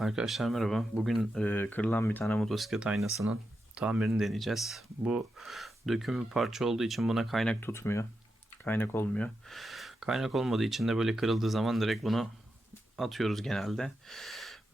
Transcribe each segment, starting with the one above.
Arkadaşlar merhaba. Bugün e, kırılan bir tane motosiklet aynasının tamirini deneyeceğiz. Bu döküm bir parça olduğu için buna kaynak tutmuyor. Kaynak olmuyor. Kaynak olmadığı için de böyle kırıldığı zaman direkt bunu atıyoruz genelde.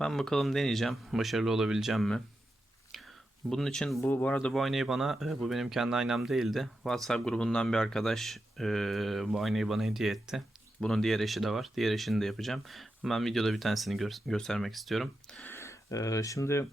Ben bakalım deneyeceğim. Başarılı olabileceğim mi? Bunun için bu, bu arada bu aynayı bana, e, bu benim kendi aynam değildi. WhatsApp grubundan bir arkadaş e, bu aynayı bana hediye etti. Bunun diğer eşi de var. Diğer eşini de yapacağım. Ben videoda bir tanesini gö- göstermek istiyorum. Ee, şimdi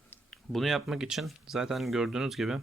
bunu yapmak için zaten gördüğünüz gibi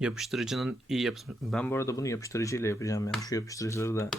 yapıştırıcının iyi yapısı. Ben bu arada bunu yapıştırıcıyla yapacağım. Yani şu yapıştırıcıları da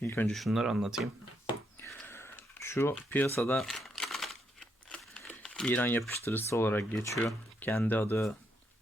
ilk önce şunları anlatayım. Şu piyasada İran yapıştırıcısı olarak geçiyor. Kendi adı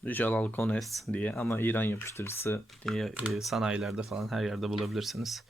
Jalal Kones diye ama İran yapıştırıcısı diye e, sanayilerde falan her yerde bulabilirsiniz.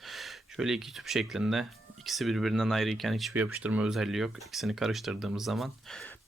Şöyle iki tüp şeklinde. İkisi birbirinden ayrıyken hiçbir yapıştırma özelliği yok. İkisini karıştırdığımız zaman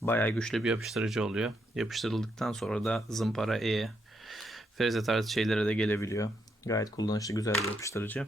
bayağı güçlü bir yapıştırıcı oluyor. Yapıştırıldıktan sonra da zımpara, E, freze tarzı şeylere de gelebiliyor. Gayet kullanışlı güzel bir yapıştırıcı.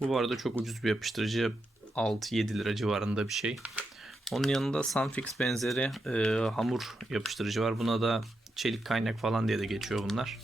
Bu bu arada çok ucuz bir yapıştırıcı. 6-7 lira civarında bir şey. Onun yanında Sunfix benzeri e, hamur yapıştırıcı var. Buna da çelik kaynak falan diye de geçiyor bunlar.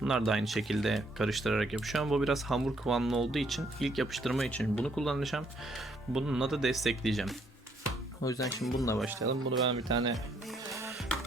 Bunlar da aynı şekilde karıştırarak yapışıyor ama bu biraz hamur kıvamlı olduğu için ilk yapıştırma için bunu kullanacağım. Bununla da destekleyeceğim. O yüzden şimdi bununla başlayalım. Bunu ben bir tane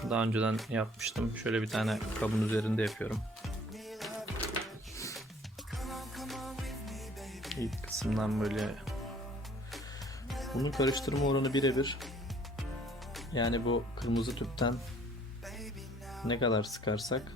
daha önceden yapmıştım. Şöyle bir tane kabın üzerinde yapıyorum. İlk kısımdan böyle bunun karıştırma oranı birebir. Yani bu kırmızı tüpten ne kadar sıkarsak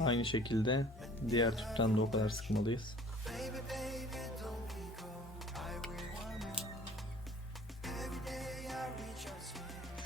aynı şekilde diğer tüpten de o kadar sıkmalıyız.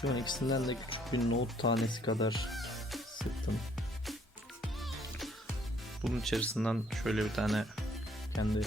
Şu an ikisinden de küçük bir nohut tanesi kadar sıktım. Bunun içerisinden şöyle bir tane kendi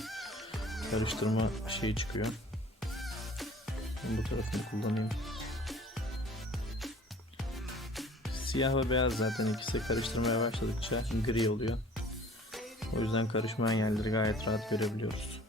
karıştırma şeyi çıkıyor. Ben bu tarafını kullanayım. Siyah ve beyaz zaten ikisi karıştırmaya başladıkça gri oluyor. O yüzden karışmayan yerleri gayet rahat görebiliyoruz.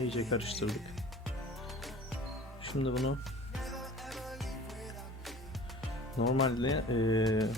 İyice karıştırdık. Şimdi bunu normalde eee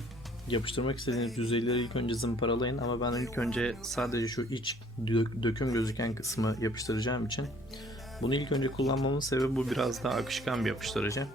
yapıştırmak istediğiniz yüzeyleri ilk önce zımparalayın ama ben ilk önce sadece şu iç dö- döküm gözüken kısmı yapıştıracağım için bunu ilk önce kullanmamın sebebi bu biraz daha akışkan bir yapıştırıcı.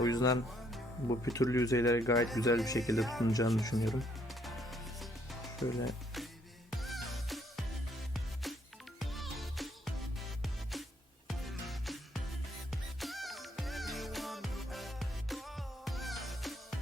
O yüzden bu pütürlü yüzeylere gayet güzel bir şekilde tutunacağını düşünüyorum. Şöyle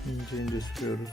ince ince sürüyoruz.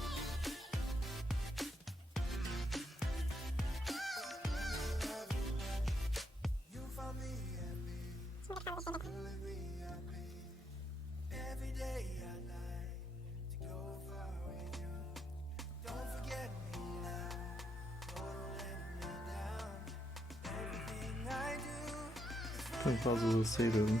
Sıyırıyorum.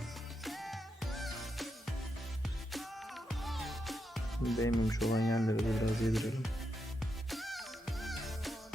Değmemiş olan yerlere de biraz yedirelim.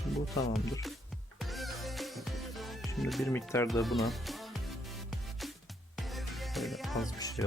Bu tamamdır. Şimdi bir miktar da buna böyle az bir şey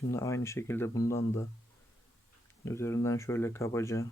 Şimdi aynı şekilde bundan da üzerinden şöyle kabaca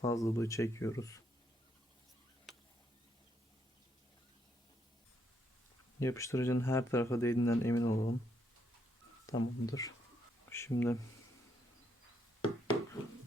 fazlalığı çekiyoruz. Yapıştırıcının her tarafa değdiğinden emin olalım. Tamamdır. Şimdi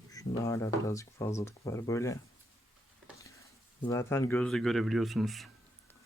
şunda hala birazcık fazlalık var. Böyle zaten gözle görebiliyorsunuz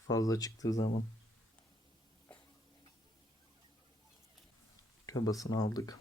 fazla çıktığı zaman. Kabasını aldık.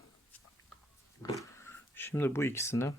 Şimdi bu ikisini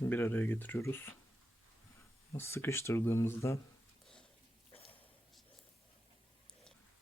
bir araya getiriyoruz. Sıkıştırdığımızda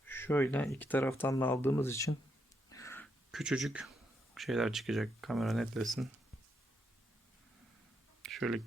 şöyle iki taraftan da aldığımız için küçücük şeyler çıkacak. Kamera netlesin. Şöyle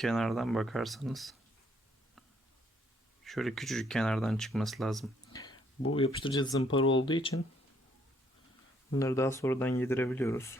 kenardan bakarsanız şöyle küçücük kenardan çıkması lazım. Bu yapıştırıcı zımpara olduğu için bunları daha sonradan yedirebiliyoruz.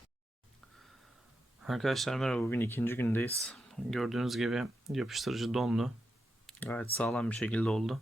Arkadaşlar merhaba bugün ikinci gündeyiz. Gördüğünüz gibi yapıştırıcı dondu. Gayet sağlam bir şekilde oldu.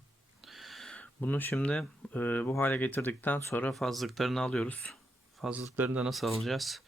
Bunu şimdi e, bu hale getirdikten sonra fazlalıklarını alıyoruz. Fazlalıklarını da nasıl alacağız?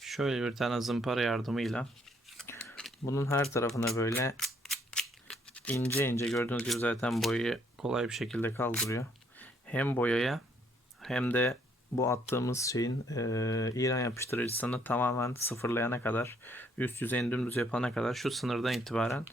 Şöyle bir tane zımpara yardımıyla bunun her tarafına böyle ince ince gördüğünüz gibi zaten boyayı kolay bir şekilde kaldırıyor. Hem boyaya hem de bu attığımız şeyin e, İran yapıştırıcısını tamamen sıfırlayana kadar üst yüzeyini dümdüz yapana kadar şu sınırdan itibaren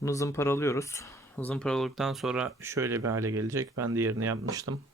bunu zımparalıyoruz. Zımparaladıktan sonra şöyle bir hale gelecek. Ben diğerini yapmıştım.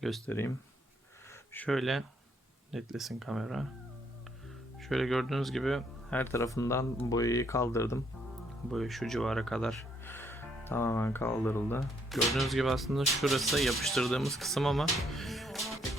Göstereyim. Şöyle netlesin kamera. Şöyle gördüğünüz gibi her tarafından boyayı kaldırdım. Boya şu civara kadar tamamen kaldırıldı. Gördüğünüz gibi aslında şurası yapıştırdığımız kısım ama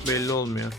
belli olmuyor.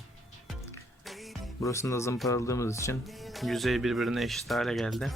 Burasını da zımparaladığımız için yüzey birbirine eşit hale geldi.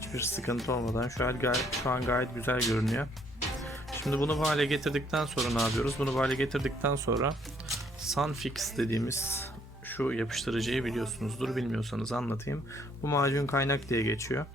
Hiçbir sıkıntı olmadan şu an gayet, şu an gayet güzel görünüyor. Şimdi bunu bu hale getirdikten sonra ne yapıyoruz? Bunu bu hale getirdikten sonra Sunfix dediğimiz şu yapıştırıcıyı biliyorsunuzdur. Bilmiyorsanız anlatayım. Bu macun kaynak diye geçiyor.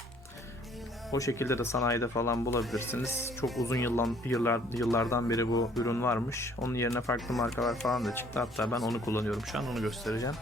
O şekilde de sanayide falan bulabilirsiniz. Çok uzun yıllar, yıllar, yıllardan beri bu ürün varmış. Onun yerine farklı markalar falan da çıktı. Hatta ben onu kullanıyorum şu an. Onu göstereceğim.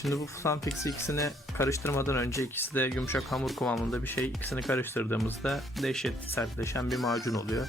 Şimdi bu Sunfix'i ikisini karıştırmadan önce ikisi de yumuşak hamur kıvamında bir şey. İkisini karıştırdığımızda dehşet sertleşen bir macun oluyor.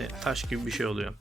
E, taş gibi bir şey oluyor.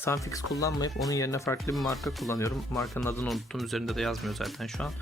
Sunfix kullanmayıp onun yerine farklı bir marka kullanıyorum. Markanın adını unuttum. Üzerinde de yazmıyor zaten şu an.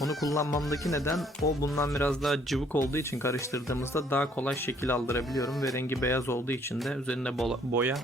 Onu kullanmamdaki neden o bundan biraz daha cıvık olduğu için karıştırdığımızda daha kolay şekil aldırabiliyorum ve rengi beyaz olduğu için de üzerinde boya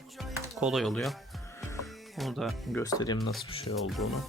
kolay oluyor. Onu da göstereyim nasıl bir şey olduğunu.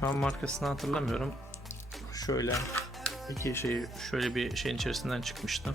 Şu an markasını hatırlamıyorum. Şöyle iki şey şöyle bir şeyin içerisinden çıkmıştı.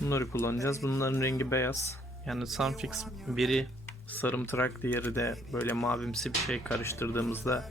Bunları kullanacağız. Bunların rengi beyaz. Yani Sunfix biri sarımtırak diğeri de böyle mavimsi bir şey karıştırdığımızda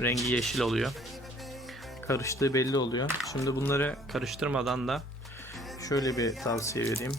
rengi yeşil oluyor. Karıştığı belli oluyor. Şimdi bunları karıştırmadan da şöyle bir tavsiye vereyim.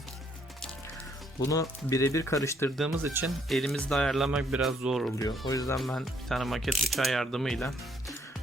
Bunu birebir karıştırdığımız için elimizde ayarlamak biraz zor oluyor. O yüzden ben bir tane maket bıçağı yardımıyla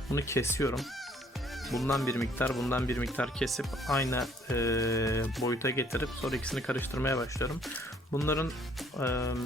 bunu kesiyorum. Bundan bir miktar, bundan bir miktar kesip aynı e, boyuta getirip sonra ikisini karıştırmaya başlıyorum. Bunların e,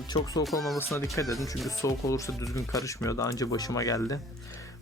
çok soğuk olmamasına dikkat edin çünkü soğuk olursa düzgün karışmıyor. Daha önce başıma geldi.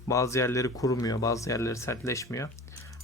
Bazı yerleri kurumuyor, bazı yerleri sertleşmiyor.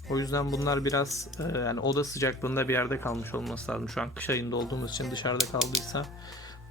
O yüzden bunlar biraz e, yani oda sıcaklığında bir yerde kalmış olması lazım. Şu an kış ayında olduğumuz için dışarıda kaldıysa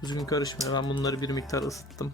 düzgün karışmıyor. Ben bunları bir miktar ısıttım.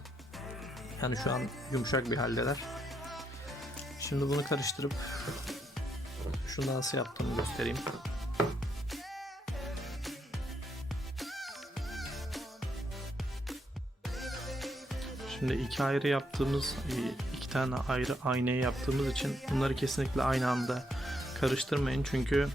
Yani şu an yumuşak bir haldeler. Şimdi bunu karıştırıp şunu nasıl yaptığımı göstereyim. Şimdi iki ayrı yaptığımız, iki tane ayrı aynayı yaptığımız için bunları kesinlikle aynı anda karıştırmayın çünkü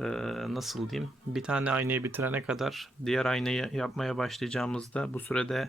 e, nasıl diyeyim bir tane aynayı bitirene kadar diğer aynayı yapmaya başlayacağımızda bu sürede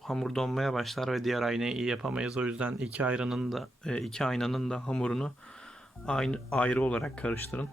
hamur donmaya başlar ve diğer aynayı iyi yapamayız. O yüzden iki ayranın da e, iki aynanın da hamurunu aynı ayrı olarak karıştırın.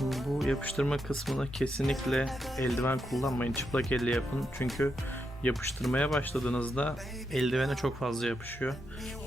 Bu yapıştırma kısmını kesinlikle eldiven kullanmayın. Çıplak elle yapın. Çünkü yapıştırmaya başladığınızda eldivene çok fazla yapışıyor.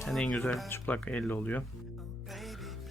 Yani en güzel çıplak elle oluyor.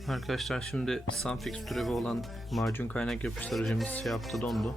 Arkadaşlar şimdi Sunfix türevi olan macun kaynak yapıştırıcımız şey yaptı dondu.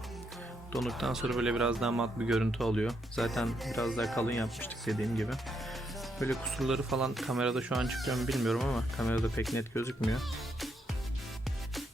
Donduktan sonra böyle biraz daha mat bir görüntü alıyor. Zaten biraz daha kalın yapmıştık dediğim gibi. Böyle kusurları falan kamerada şu an çıkıyor mu bilmiyorum ama kamerada pek net gözükmüyor.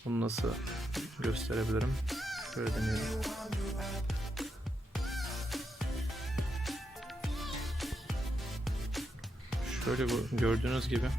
Bunu nasıl gösterebilirim? Şöyle deneyelim. Şöyle bu gördüğünüz gibi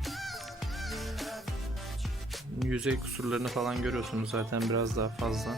yüzey kusurlarını falan görüyorsunuz zaten biraz daha fazla.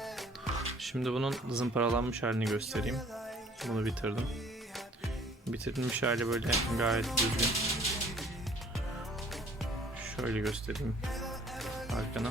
Şimdi bunun zımparalanmış halini göstereyim. Bunu bitirdim. Bitirilmiş hali böyle gayet düzgün. Şöyle göstereyim arkana.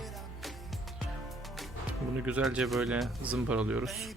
Bunu güzelce böyle zımparalıyoruz.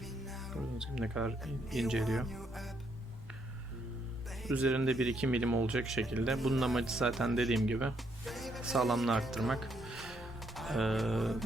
Gördüğünüz gibi ne kadar in- inceliyor. Üzerinde 1-2 milim olacak şekilde. Bunun amacı zaten dediğim gibi sağlamlığı arttırmak. Ee,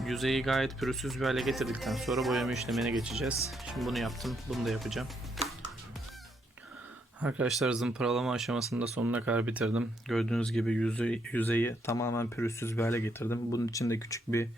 yüzeyi gayet pürüzsüz bir hale getirdikten sonra boyama işlemine geçeceğiz. Şimdi bunu yaptım. Bunu da yapacağım. Arkadaşlar zımparalama aşamasında sonuna kadar bitirdim. Gördüğünüz gibi yüzeyi, yüzeyi tamamen pürüzsüz bir hale getirdim. Bunun için de küçük bir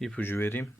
ipucu vereyim.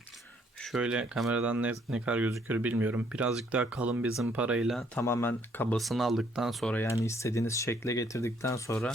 Şöyle kameradan ne, ne kadar gözüküyor bilmiyorum. Birazcık daha kalın bir zımparayla tamamen kabasını aldıktan sonra yani istediğiniz şekle getirdikten sonra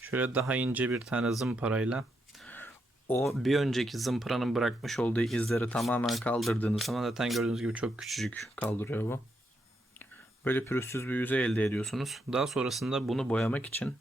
şöyle daha ince bir tane zımparayla o bir önceki zımparanın bırakmış olduğu izleri tamamen kaldırdığınız zaman zaten gördüğünüz gibi çok küçücük kaldırıyor bu. Böyle pürüzsüz bir yüzey elde ediyorsunuz. Daha sonrasında bunu boyamak için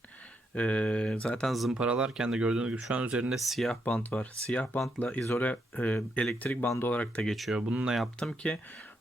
eee, zaten zımparalarken de gördüğünüz gibi şu an üzerinde siyah bant var. Siyah bantla izole eee, elektrik bandı olarak da geçiyor. Bununla yaptım ki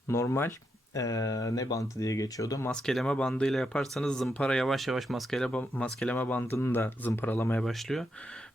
normal eee, ne bandı diye geçiyordu. Maskeleme bandıyla yaparsanız zımpara yavaş yavaş maskele, maskeleme bandını da zımparalamaya başlıyor.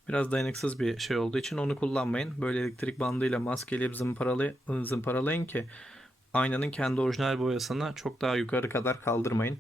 Biraz dayanıksız bir şey olduğu için onu kullanmayın. Böyle elektrik bandıyla maskeleyip zımparalay zımparalayın ki aynanın kendi orijinal boyasını çok daha yukarı kadar kaldırmayın.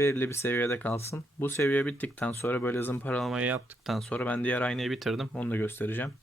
Belirli bir seviyede kalsın. Bu seviye bittikten sonra böyle zımparalamayı yaptıktan sonra ben diğer aynayı bitirdim. Onu da göstereceğim.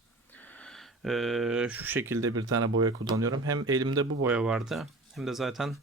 Ee, şu şekilde bir tane boya kullanıyorum. Hem elimde bu boya vardı hem de zaten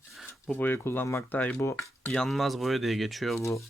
bu boyayı kullanmak daha iyi. Bu yanmaz boya diye geçiyor. Bu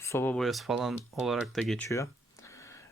soba boyası falan olarak da geçiyor.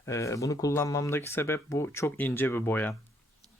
Ee, bunu kullanmamdaki sebep bu çok ince bir boya.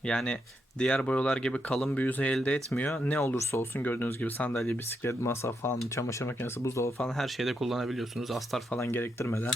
Yani diğer boyalar gibi kalın bir yüzey elde etmiyor. Ne olursa olsun gördüğünüz gibi sandalye, bisiklet, masa falan, çamaşır makinesi, buzdolabı falan her şeyde kullanabiliyorsunuz. Astar falan gerektirmeden.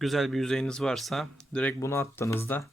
Güzel bir yüzeyiniz varsa direkt bunu attığınızda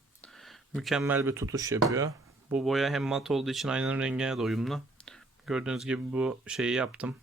mükemmel bir tutuş yapıyor. Bu boya hem mat olduğu için aynanın rengine de uyumlu. Gördüğünüz gibi bu şeyi yaptım.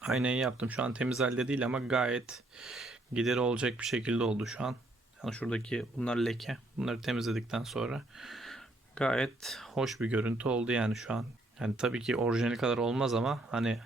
Aynayı yaptım. Şu an temiz halde değil ama gayet gideri olacak bir şekilde oldu şu an. Yani şuradaki bunlar leke. Bunları temizledikten sonra gayet hoş bir görüntü oldu yani şu an. Yani tabii ki orijinali kadar olmaz ama hani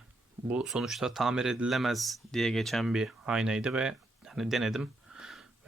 bu sonuçta tamir edilemez diye geçen bir aynaydı ve hani denedim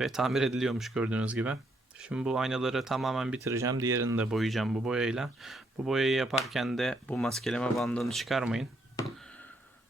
ve tamir ediliyormuş gördüğünüz gibi. Şimdi bu aynaları tamamen bitireceğim. Diğerini de boyayacağım bu boyayla. Bu boyayı yaparken de bu maskeleme bandını çıkarmayın.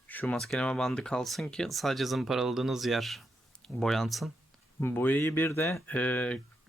Şu maskeleme bandı kalsın ki sadece zımparaladığınız yer boyansın. Boyayı bir de e,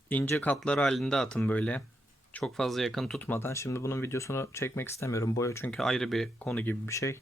ince katlar halinde atın böyle. Çok fazla yakın tutmadan. Şimdi bunun videosunu çekmek istemiyorum. Boya çünkü ayrı bir konu gibi bir şey.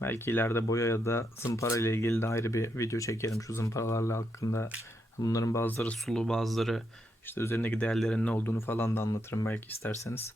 Belki ileride boya ya da zımpara ile ilgili de ayrı bir video çekerim. Şu zımparalarla hakkında. Bunların bazıları sulu bazıları işte üzerindeki değerlerin ne olduğunu falan da anlatırım belki isterseniz.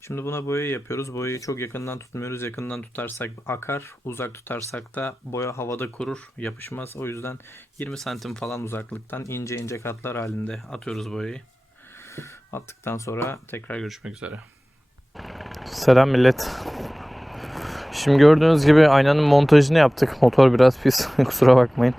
Şimdi buna boya yapıyoruz. Boyayı çok yakından tutmuyoruz. Yakından tutarsak akar. Uzak tutarsak da boya havada kurur. Yapışmaz. O yüzden 20 santim falan uzaklıktan ince ince katlar halinde atıyoruz boyayı. Attıktan sonra tekrar görüşmek üzere. Selam millet. Şimdi gördüğünüz gibi aynanın montajını yaptık. Motor biraz pis. Kusura bakmayın.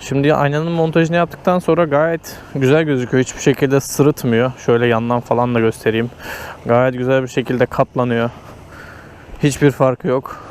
Şimdi aynanın montajını yaptıktan sonra gayet güzel gözüküyor. Hiçbir şekilde sırıtmıyor. Şöyle yandan falan da göstereyim. Gayet güzel bir şekilde katlanıyor. Hiçbir farkı yok.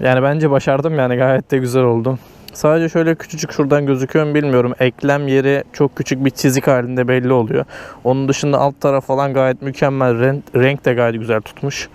Yani bence başardım yani gayet de güzel oldu. Sadece şöyle küçücük şuradan gözüküyor mu bilmiyorum. Eklem yeri çok küçük bir çizik halinde belli oluyor. Onun dışında alt taraf falan gayet mükemmel. Renk, renk de gayet güzel tutmuş.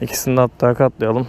İkisini de hatta katlayalım.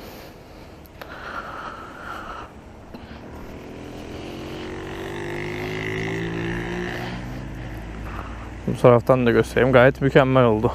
Bu taraftan da göstereyim. Gayet mükemmel oldu.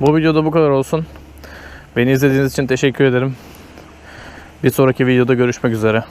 Bu videoda bu kadar olsun. Beni izlediğiniz için teşekkür ederim. Bir sonraki videoda görüşmek üzere.